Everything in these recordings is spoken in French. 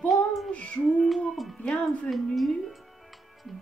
Bonjour, bienvenue,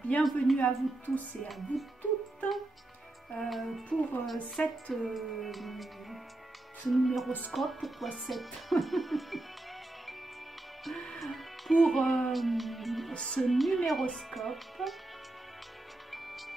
bienvenue à vous tous et à vous toutes euh, pour euh, cette, euh, ce numéroscope, pourquoi 7 Pour ce numéroscope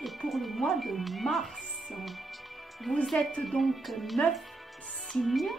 et pour le mois de mars. Vous êtes donc 9 signes,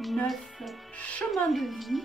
9 chemins de vie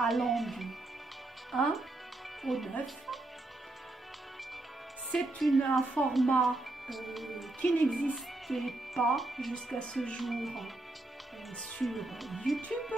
allant du 1 au 9. C'est un format euh, qui n'existait pas jusqu'à ce jour euh, sur YouTube.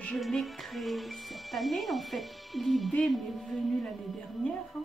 Je l'ai créé cette année. En fait, l'idée m'est venue l'année dernière. Hein.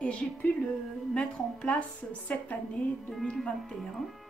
et j'ai pu le mettre en place cette année 2021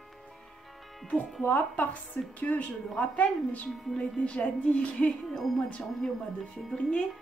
pourquoi? Parce que, je le rappelle, mais je vous l'ai déjà dit au mois de janvier, au mois de février,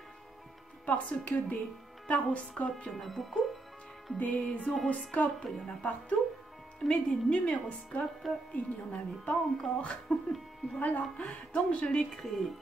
parce que des taroscopes, il y en a beaucoup, des horoscopes, il y en a partout, mais des numéroscopes, il n'y en avait pas encore. voilà, donc je l'ai créé.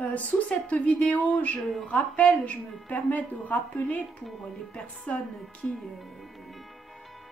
Euh, sous cette vidéo, je rappelle, je me permets de rappeler pour les personnes qui euh,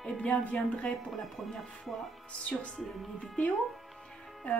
eh bien, viendrait pour la première fois sur les vidéos, euh,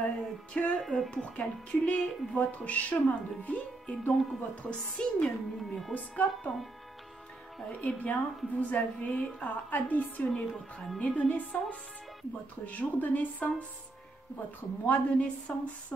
que euh, pour calculer votre chemin de vie et donc votre signe numéroscope, euh, eh bien, vous avez à additionner votre année de naissance, votre jour de naissance, votre mois de naissance,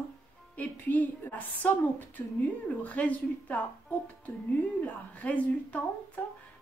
et puis la somme obtenue, le résultat obtenu, la résultante,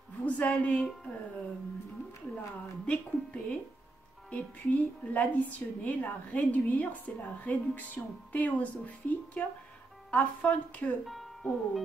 vous allez découper et puis l'additionner, la réduire, c'est la réduction théosophique, afin que au,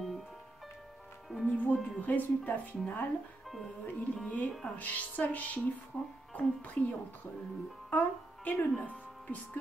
niveau du résultat final, euh, il y ait un seul chiffre compris entre le 1 et le 9, puisque,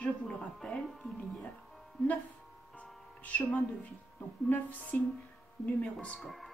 je vous le rappelle, il y a 9 chemins de vie, donc 9 signes numéroscopes.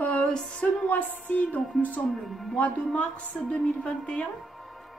Euh, ce mois-ci, donc nous sommes le mois de mars 2021.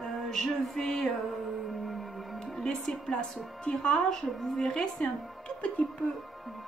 Euh, je vais euh, laisser place au tirage. Vous verrez, c'est un tout petit peu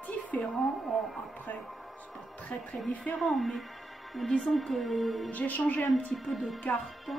différent. après, c'est pas très très différent, mais disons que j'ai changé un petit peu de carte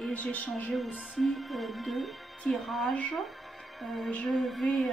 et j'ai changé aussi de tirage. je vais,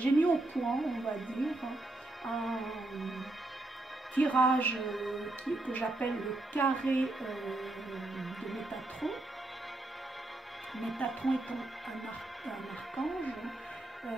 j'ai mis au point, on va dire, un tirage euh, que j'appelle le carré euh, de Métatron. Métatron étant un, archange. Euh,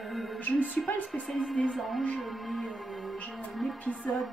je ne suis pas une spécialiste des anges, mais j'ai un épisode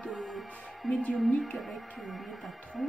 médiumnique avec Métatron.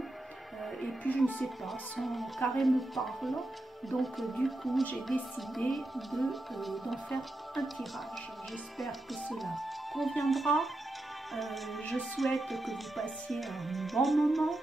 et puis je ne sais pas, son carré me parle. Donc du coup j'ai décidé d'en faire un tirage. J'espère que cela conviendra. Euh, je souhaite que vous passiez un bon moment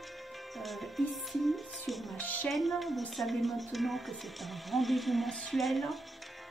euh, ici sur ma chaîne. Vous savez maintenant que c'est un rendez-vous mensuel.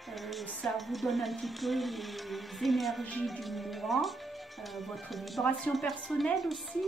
Euh, ça vous donne un petit peu les énergies du mois, votre vibration personnelle aussi,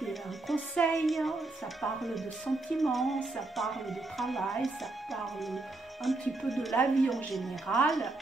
des conseils, ça parle de sentiments, ça parle de travail, ça parle un petit peu de la vie en général.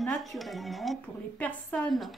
Naturellement, pour les personnes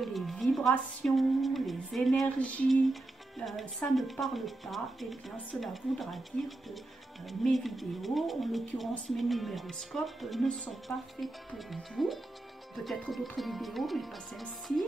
les vibrations, les énergies, euh, ça ne parle pas, et eh bien cela voudra dire que euh, mes vidéos, en l'occurrence mes numéroscopes, ne sont pas faits pour vous. Peut-être d'autres vidéos, mais pas celle-ci.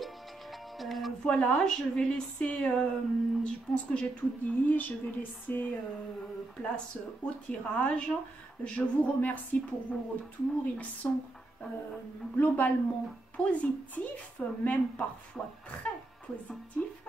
Euh, voilà, je vais laisser, je pense que j'ai tout dit, je vais laisser place au tirage. Je vous remercie pour vos retours, ils sont globalement positif, même parfois très positif,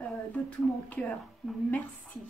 euh, de tout mon cœur. Merci.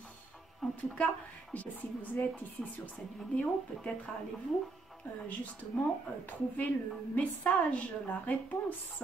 En tout cas, si vous êtes ici sur cette vidéo, peut-être allez-vous euh, justement euh, trouver le message, la réponse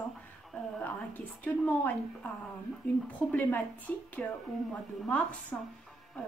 à un questionnement, à une, problématique au mois de mars. et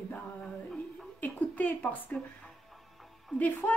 eh ben, écoutez, parce que des fois,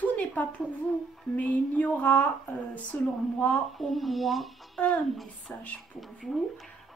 tout n'est pas pour vous, mais il y aura, euh, selon moi, au moins un message pour vous,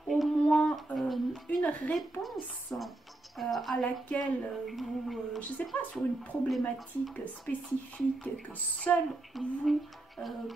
au moins euh, une réponse euh, à laquelle vous, je ne sais pas, sur une problématique spécifique que seul vous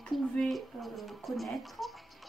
pouvaient connaître.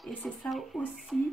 Et c'est ça aussi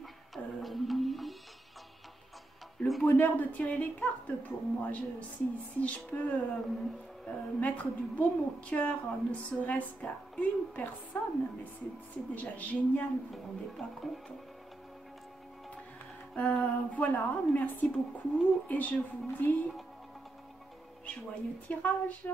le bonheur de tirer les cartes pour moi. si, si, je peux mettre du baume au cœur, ne serait-ce qu'à une personne, mais c'est déjà génial, vous vous rendez pas compte. voilà, merci beaucoup et je vous dis joyeux tirage